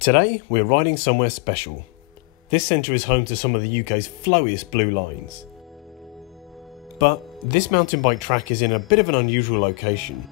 Today, we're riding somewhere special. This centre is home to some of the UK's flowiest blue lines. But this mountain bike track is in a bit of an unusual location.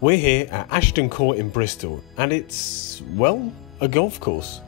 We're here at Ashton Court in Bristol, and it's, well, a golf course.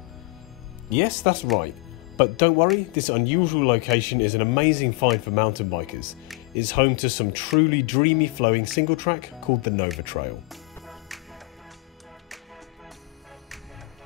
Yes, that's right, but don't worry, this unusual location is an amazing find for mountain bikers. It's home to some truly dreamy flowing single track called the Nova Trail.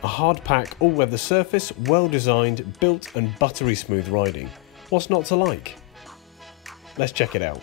A hard pack, all weather surface, well designed, built, and buttery smooth riding. What's not to like? Let's check it out.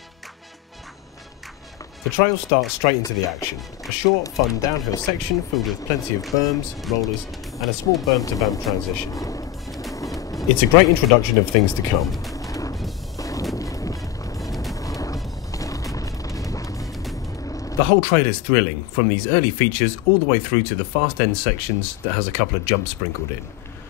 The trail starts straight into the action. A short, fun downhill section filled with plenty of berms, rollers, and a small berm to bump transition. It's a great introduction of things to come. The whole trail is thrilling, from these early features all the way through to the fast end sections that has a couple of jumps sprinkled in.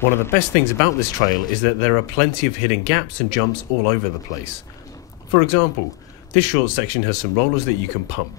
One of the best things about this trail is that there are plenty of hidden gaps and jumps all over the place. For example, this short section has some rollers that you can pump,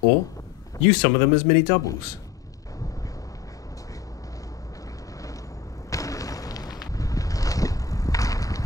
or use some of them as mini doubles.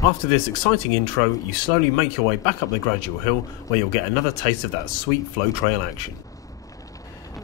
After this exciting intro, you slowly make your way back up the gradual hill where you'll get another taste of that sweet flow trail action.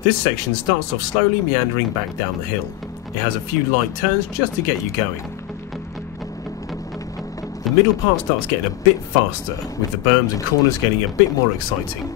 This section starts off slowly meandering back down the hill. It has a few light turns just to get you going. The middle part starts getting a bit faster, with the berms and corners getting a bit more exciting.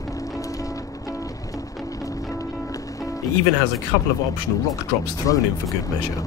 It even has a couple of optional rock drops thrown in for good measure.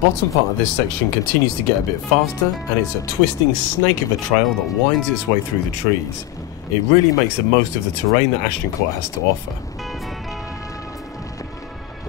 Bottom part of this section continues to get a bit faster and it's a twisting snake of a trail that winds its way through the trees. It really makes the most of the terrain that Ashton Court has to offer.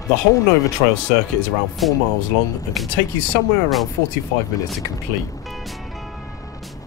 The whole Nova Trail circuit is around 4 miles long and can take you somewhere around 45 minutes to complete.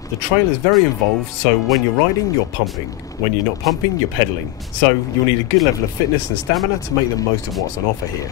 The trail is very involved, so when you're riding, you're pumping. When you're not pumping, you're pedaling. So you'll need a good level of fitness and stamina to make the most of what's on offer here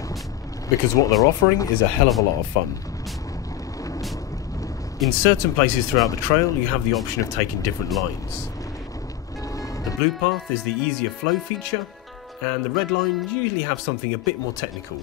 because what they're offering is a hell of a lot of fun. In certain places throughout the trail, you have the option of taking different lines. The blue path is the easier flow feature, and the red line usually have something a bit more technical,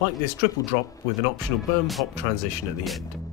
like this triple drop with an optional berm hop transition at the end.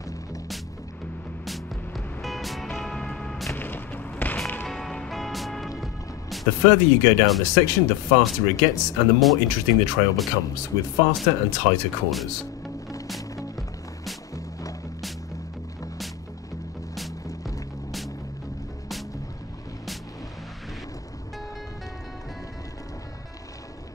The further you go down this section, the faster it gets and the more interesting the trail becomes, with faster and tighter corners.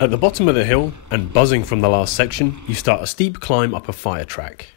At the bottom of the hill, and buzzing from the last section, you start a steep climb up a fire track.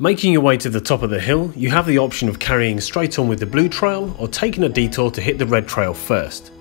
Making your way to the top of the hill, you have the option of carrying straight on with the blue trail or taking a detour to hit the red trail first.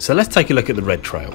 So let's take a look at the red trail.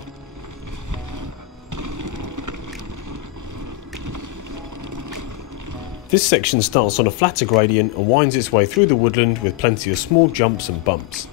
This section starts on a flatter gradient and winds its way through the woodland with plenty of small jumps and bumps.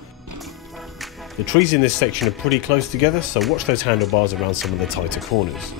The trees in this section are pretty close together, so watch those handlebars around some of the tighter corners.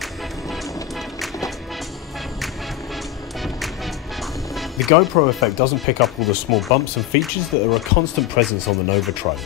The GoPro effect doesn't pick up all the small bumps and features that are a constant presence on the Nova Trail.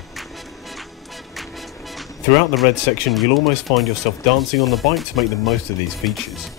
Throughout the red section, you'll almost find yourself dancing on the bike to make the most of these features.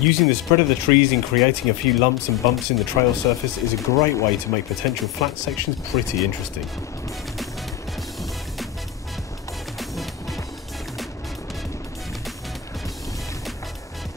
Using the spread of the trees in creating a few lumps and bumps in the trail surface is a great way to make potential flat sections pretty interesting.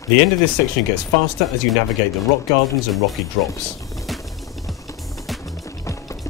The end of this section gets faster as you navigate the rock gardens and rocky drops.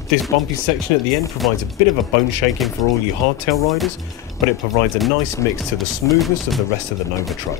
This bumpy section at the end provides a bit of a bone shaking for all you hardtail riders, but it provides a nice mix to the smoothness of the rest of the Nova Trail.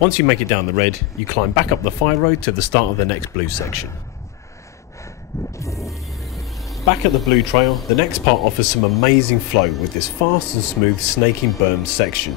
Once you make it down the red, you climb back up the fire road to the start of the next blue section. Back at the Blue Trail, the next part offers some amazing flow with this fast and smooth snaking berm section.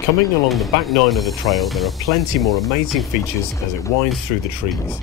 Coming along the back nine of the trail, there are plenty more amazing features as it winds through the trees.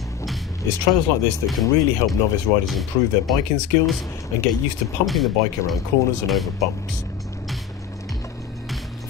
It's trails like this that can really help novice riders improve their biking skills and get used to pumping the bike around corners and over bumps.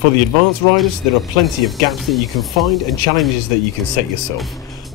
For the advanced riders, there are plenty of gaps that you can find and challenges that you can set yourself.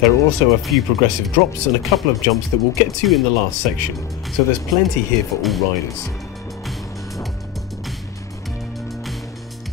There are also a few progressive drops and a couple of jumps that we'll get to in the last section, so there's plenty here for all riders.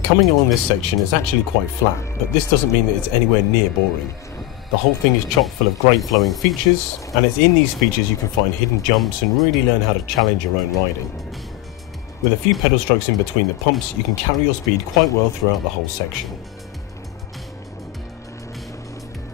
Coming along this section is actually quite flat, but this doesn't mean that it's anywhere near boring. The whole thing is chock full of great flowing features, and it's in these features you can find hidden jumps and really learn how to challenge your own riding. With a few pedal strokes in between the pumps, you can carry your speed quite well throughout the whole section.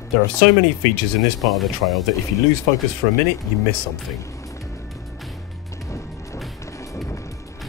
There are so many features in this part of the trail that if you lose focus for a minute, you miss something.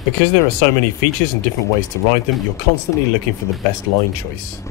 Because there are so many features and different ways to ride them, you're constantly looking for the best line choice.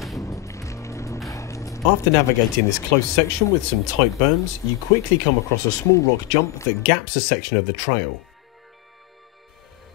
After navigating this close section with some tight berms, you quickly come across a small rock jump that gaps a section of the trail.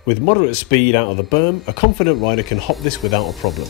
With moderate speed out of the berm, a confident rider can hop this without a problem.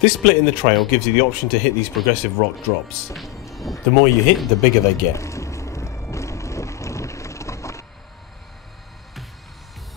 This split in the trail gives you the option to hit these progressive rock drops. The more you hit, the bigger they get.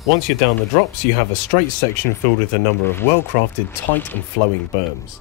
Once you're down the drops, you have a straight section filled with a number of well-crafted, tight and flowing berms.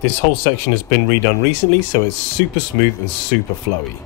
This whole section has been redone recently, so it's super smooth and super flowy.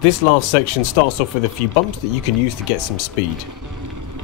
This last section starts off with a few bumps that you can use to get some speed.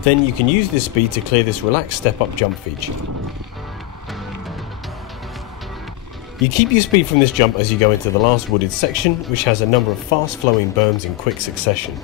Then you can use this speed to clear this relaxed step up jump feature. You keep your speed from this jump as you go into the last wooded section, which has a number of fast flowing berms in quick succession.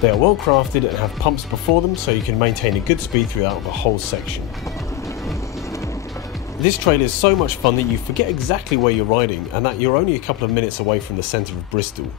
They are well crafted and have pumps before them so you can maintain a good speed throughout the whole section. This trail is so much fun that you forget exactly where you're riding and that you're only a couple of minutes away from the centre of Bristol.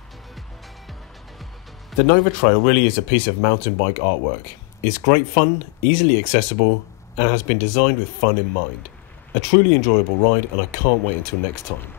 The Nova Trail really is a piece of mountain bike artwork. It's great fun, easily accessible, and has been designed with fun in mind. A truly enjoyable ride and I can't wait until next time.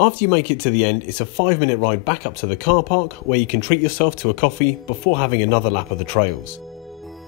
After you make it to the end, it's a 5 minute ride back up to the car park where you can treat yourself to a coffee before having another lap of the trails.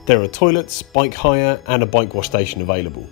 There are toilets, bike hire, and a bike wash station available.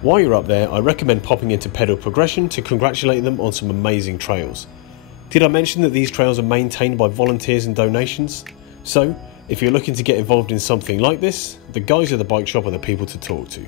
While you're up there, I recommend popping into Pedal Progression to congratulate them on some amazing trails. Did I mention that these trails are maintained by volunteers and donations? So, if you're looking to get involved in something like this, the guys at the bike shop are the people to talk to.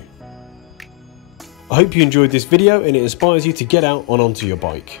I hope you enjoyed this video and it inspires you to get out and onto your bike.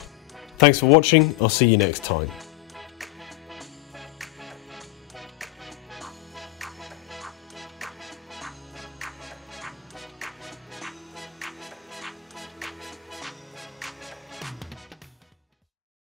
Thanks for watching, I'll see you next time.